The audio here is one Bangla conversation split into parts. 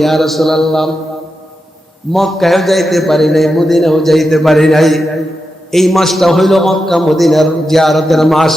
ইয়া রাসূলুল্লাহ, মক্কায়ও যাইতে পারি নাই মদিনাও যাইতে পারি নাই। এই মাসটা মক্কা মদিনার জিয়ারতের মাস।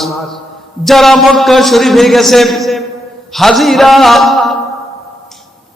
যারা মক্কা শরীফে গেছে, হাজিরা,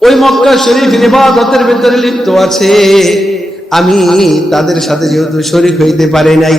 ওই মক্কা ইবাদতের ভিতরে লিপ্ত আছে। আমি তাদের সাথে যেহেতু শরীক হইতে পারি নাই,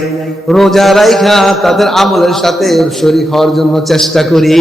রোজা রাইখা তাদের আমলের সাথে শরীক হওয়ার জন্য চেষ্টা করি।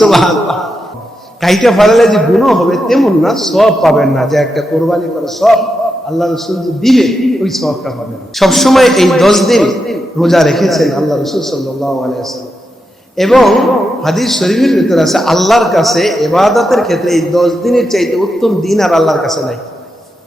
সুবহানাল্লাহ। কাইটা ফাড়ালে যে গুণ হবে তেমন না সব পাবেন না। যে একটা কোরবানি করে সব আল্লাহ রসুল যে দিবে, ওই সবটা পাবেন। সবসময় এই দশ দিন রোজা রেখেছেন আল্লাহ রসুল সাল্লাম এবং হাদিস শরীফের ভিতরে আছে, আল্লাহর কাছে এবাদতের ক্ষেত্রে এই দশ দিনের চাইতে উত্তম দিন আর আল্লাহর কাছে নাই।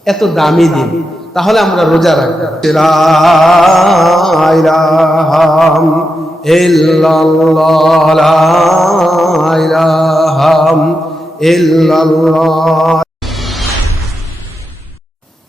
এত দামি দিন। তাহলে আমরা রোজা রাখব।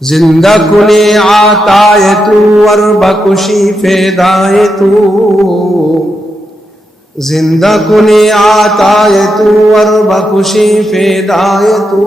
জিন্দা কুনে আতায় তু আর বকুশি ফেদায় তু জিন্দা কুনে আতায় তু আর ফেদায় তু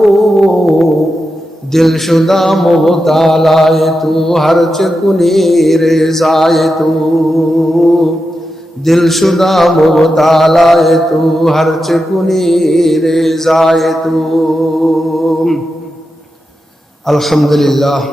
دل شدہ مبتالائے تو ہر چکنی رضائے تو دل شدہ مبتالائے تو ہر چکنی رضائے تو আলহামদুলিল্লাহ,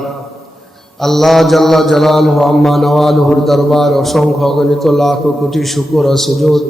আল্লাহ জাল্লা জালাল আম্মা নওয়ালহুর দরবার, অসংখ্য গণিত লাখ কোটি শুকুর সুযোগ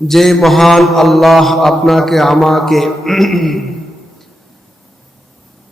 যে মহান আল্লাহ আপনাকে, আমাকে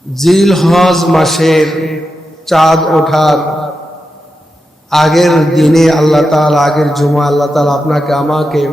জিল হজ মাসের চাঁদ ওঠার আগের দিনে আল্লাহ তাআলা, আগের জুমা আল্লাহ তাআলা আপনাকে, আমাকে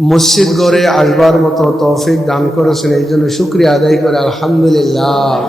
মসজিদ গড়ে আসবার মতো তৌফিক দান করেছেন। এই জন্য শুক্রিয়া আদায় করে, আলহামদুলিল্লাহ।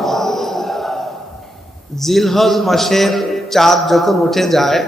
জিলহজ মাসের চাঁদ যখন উঠে যায়,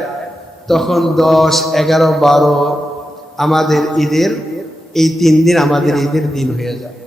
তখন দশ, এগারো, বারো আমাদের ঈদের, এই তিন দিন আমাদের ঈদের দিন হয়ে যায়।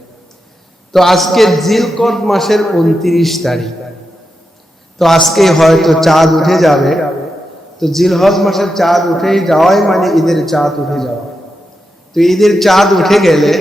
তো আজকে জিলকট মাসের উনত্রিশ তারিখ। তো আজকে হয়তো চাঁদ উঠে যাবে। তো জিলহজ মাসের চাঁদ উঠে যাওয়াই মানে ঈদের চাঁদ উঠে যাওয়া। তো ঈদের চাঁদ উঠে গেলে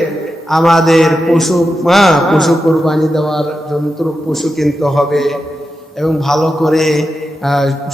আমাদের পশু হ্যাঁ পশু কোরবানি দেওয়ার যন্ত্র পশু কিনতে হবে এবং ভালো করে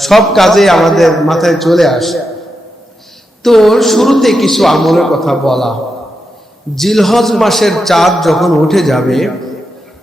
সব কাজে আমাদের মাথায় চলে আসে। তো শুরুতে কিছু আমলের কথা বলা জিলহজ মাসের চাঁদ যখন উঠে যাবে,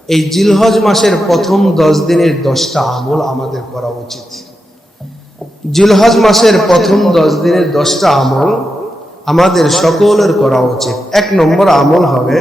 এই জিলহজ মাসের প্রথম দশ দিনের দশটা আমল আমাদের করা উচিত। জিলহজ মাসের প্রথম দশ দিনের দশটা আমল আমাদের সকলের করা উচিত। এক নম্বর আমল হবে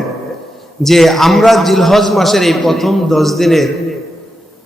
যে আমরা জিলহজ মাসের এই প্রথম দশ দিনের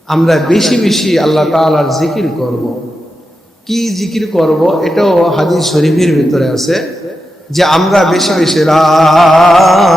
আমরা বেশি বেশি আল্লাহ তালার জিকির করব। কি জিকির করব? এটাও হাদিস শরীফের ভিতরে আছে। যে আমরা বেশি বেশি রাম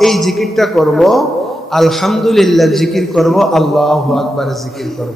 এই জিকিরটা করব, আলহামদুলিল্লাহ জিকির করব, আল্লাহ আকবার জিকির করব।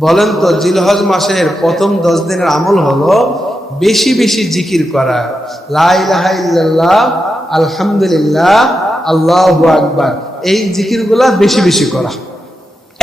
বলেন তো, জিলহজ মাসের প্রথম দশ দিনের আমল হলো বেশি বেশি জিকির করা। লাই লাইলাহ আলহামদুলিল্লাহ, আল্লাহ আকবার। এই জিকিরগুলা বেশি বেশি করা।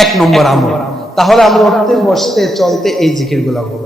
এক নম্বর আমল। তাহলে আমরা উঠতে বসতে চলতে এই জিকিরগুলা করব।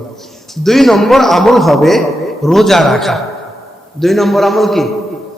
দুই নম্বর আমল হবে রোজা রাখা। দুই নম্বর আমল কি?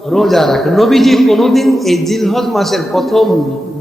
রোজা রাখা। নবীজি কোনোদিন এই জিলহজ মাসের প্রথম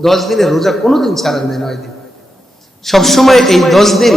দশ দিনে রোজা কোনোদিন ছাড়েন নাই নয় দিন। সবসময় এই দশ দিন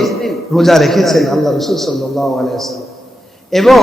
রোজা রেখেছেন আল্লাহ রসুল আলাইসাল্লাম এবং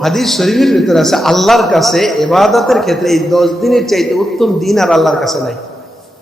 হাদিস শরীফের ভিতরে আছে আল্লাহর কাছে এবাদতের ক্ষেত্রে এই দশ দিনের চাইতে উত্তম দিন আর আল্লাহর কাছে নাই।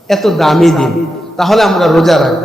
এত দামি দিন। তাহলে আমরা রোজা রাখব।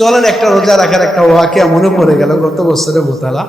চলেন একটা রোজা রাখার একটা ওয়াকিয়া মনে পড়ে গেল গত বছরে মোতালা।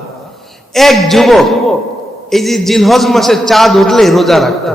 এক যুবক, এই যে জিলহজ মাসের চাঁদ উঠলে রোজা রাখত।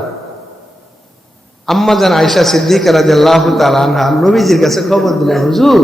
আম্মা জান আয়সা সিদ্দিক রাজাল্লাহ তালানহা নবীজির কাছে খবর দিলেন, হুজুর,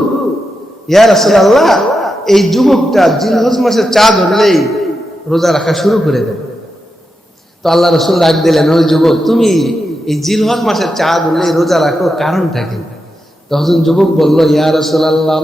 ইয়া রাসূলুল্লাহ, এই যুবকটা জিলহজ মাসের চাঁদ উঠলেই রোজা রাখা শুরু করে দেবে। তো আল্লাহ রসুল ডাক দিলেন, ওই যুবক, তুমি এই জিলহজ মাসের চাঁদ উঠলেই রোজা রাখো, কারণটা কি? তখন যুবক বলল, ইয়া রসুল আল্লাহ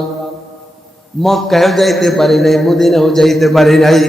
মক্কায়ও যাইতে পারি নাই মদিনাও যাইতে পারি নাই।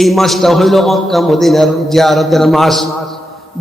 এই মাসটা হইল মক্কা মদিনার জিয়ারতের মাস।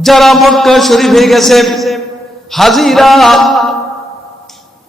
যারা মক্কা শরীফে গেছে, হাজিরা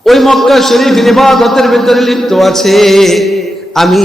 ওই মক্কা শরীফের ইবাদতের ভিতরে লিপ্ত আছে। আমি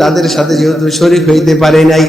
তাদের সাথে যেহেতু শরীক হইতে পারি নাই,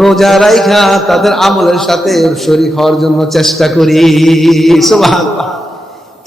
রোজা রাইখা তাদের আমলের সাথে শরীক হওয়ার জন্য চেষ্টা করি। সুবহানাল্লাহ।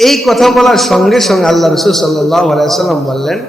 এই কথা বলার সঙ্গে সঙ্গে আল্লাহ রসুল সাল্লাহ আলাইসাল্লাম বললেন,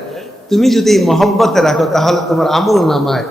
তুমি যদি মহব্বতে রাখো, তাহলে তোমার আমল নামায়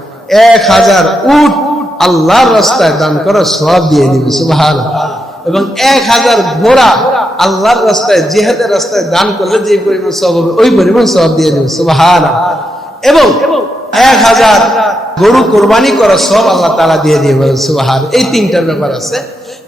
এক হাজার উট আল্লাহর রাস্তায় দান করার সব দিয়ে দিবে সুবহান এবং এক হাজার ঘোড়া আল্লাহর রাস্তায়, জেহাদের রাস্তায় দান করলে যে পরিমাণ সব হবে, ওই পরিমাণ সব দিয়ে দেবে সুবহান এবং এক হাজার গরু কোরবানি করা সব আল্লাহ তালা দিয়ে দিবে সুবহান এই তিনটার ব্যাপার আছে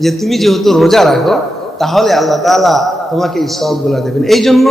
যে, তুমি যেহেতু রোজা রাখো তাহলে আল্লাহ তাআলা তোমাকে এই সবগুলা দেবেন। এই জন্য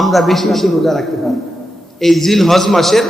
আমরা বেশি বেশি রোজা রাখতে পারি। এই জিল হজ মাসের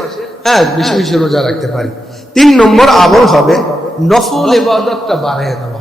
হ্যাঁ বেশি বেশি রোজা রাখতে পারি। তিন নম্বর আমল হবে নফল এবাদতটা বাড়াইয়া দেওয়া।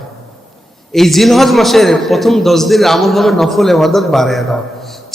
এই জিলহজ মাসের প্রথম দশ দিনের আমল হবে নফল এবাদত বাড়াইয়া দেওয়া।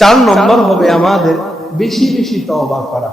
চার নম্বর হবে আমাদের বেশি বেশি তওবা করা।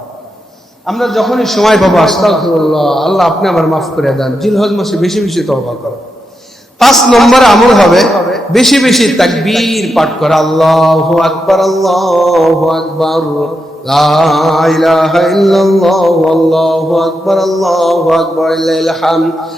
আমরা যখনই সময় পাবো, আস্তাগফিরুল্লাহ, আল্লাহ আপনি আমার মাফ করে দেন। জিলহজ মাসে বেশি বেশি তওবা করো। পাঁচ নম্বর আমল হবে বেশি বেশি তাকবীর পাঠ করা। আল্লাহু আকবার আল্লাহু আকবার।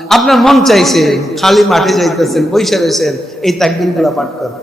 আপনার মন চাইছে, খালি মাঠে যাইতেছেন, বইসা রয়েছেন এই তাকবীরগুলো পাঠ করেন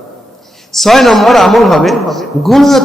ছয় নম্বর আমল হবে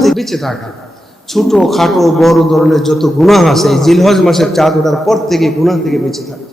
থেকে বেঁচে থাকা। ছোট, খাটো, বড় ধরনের যত গুনাহ আছে জিলহজ মাসের চাঁদ ওঠার পর থেকে গুনাহ থেকে বেঁচে থাকা।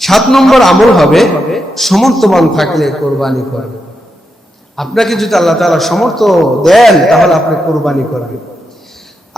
সাত নম্বর আমল হবে সমর্থবান থাকলে কোরবানি করবে। আপনাকে যদি আল্লাহ তালা সমর্থ দেন, তাহলে আপনি কোরবানি করবেন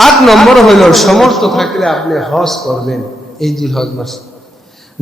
আট নম্বর হইল, সমর্থ থাকলে আপনি হজ করবেন এই জিলহজ মাস।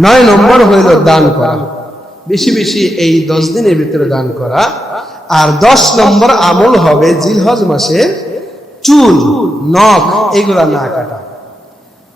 নয় নম্বর হইল, দান করা। বেশি বেশি এই দশ দিনের ভিতরে দান করা। আর দশ নম্বর আমল হবে জিলহজ মাসে চুল, নখ, এগুলা না কাটা।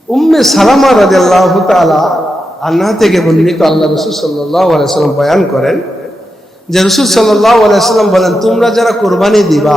উম্মে সালামা রাদিয়াল্লাহু তাআলা আল্লাহ থেকে বর্ণিত আল্লাহ রসুল সাল্লাম বয়ান করেন যে রসুল সাল্লাম বলেন, তোমরা যারা কোরবানি দিবা,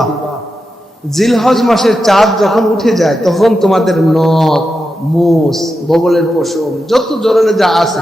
জিলহজ মাসের চাঁদ যখন উঠে যায়, তখন তোমাদের নখ, মুস, বগলের পশম, যত ধরনের যা আছে,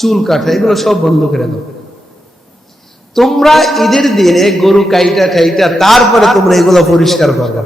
চুল, কাটা, এগুলো সব বন্ধ করে দাও। তোমরা ঈদের দিনে গরু কাইটা খাইটা, তারপরে তোমরা এগুলো পরিষ্কার করবে।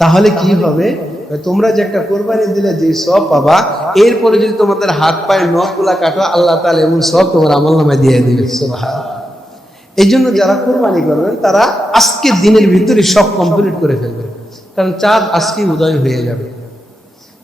তাহলে কি হবে? তোমরা যে একটা কোরবানি দিলে, যে সব পাবা, এরপরে যদি তোমাদের হাত, পায়ে নখগুলা কাটো, আল্লাহ তাআলা এমন সব তোমার আমল নামায় দিয়ে দিবে। সুবহানাল্লাহ। এই জন্য যারা কোরবানি করবেন, তারা আজকের দিনের ভিতরে সব কমপ্লিট করে ফেলবে কারণ চাঁদ আজকে উদয় হয়ে যাবে।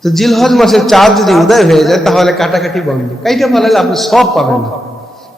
তো জিলহজ মাসের চাঁদ যদি উদয় হয়ে যায়, তাহলে কাটাকাটি বন্ধ। কাইটা ফালালে আপনি সব পাবেন না।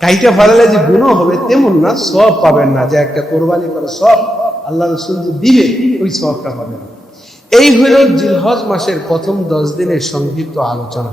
কাইটা ফালালে যে গুণ হবে, তেমন না, সব পাবেন না। যে একটা কোরবানি করে সব আল্লাহ রসুল যে দিবে, ওই সবটা পাবেন এই হইল জিলহজ মাসের প্রথম দশ দিনের সংক্ষিপ্ত আলোচনা।